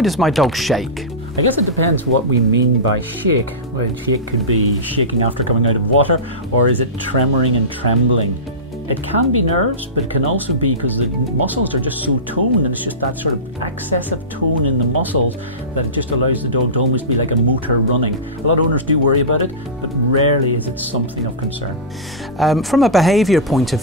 does my dog shake? I guess it depends what we mean by shake. Well, shake could be shaking after coming out of water, or is it tremoring and trembling? It can be nerves, but it can also be because the muscles are just so toned, and it's just that sort of excessive tone in the muscles that just allows the dog to almost be like a motor running. A lot of owners do worry about it, but rarely is it something of concern. Um, from a behaviour point of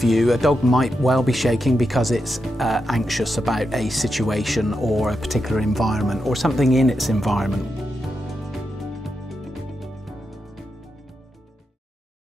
view, a dog might well be shaking because it's uh, anxious about a situation or a particular environment or something in its environment.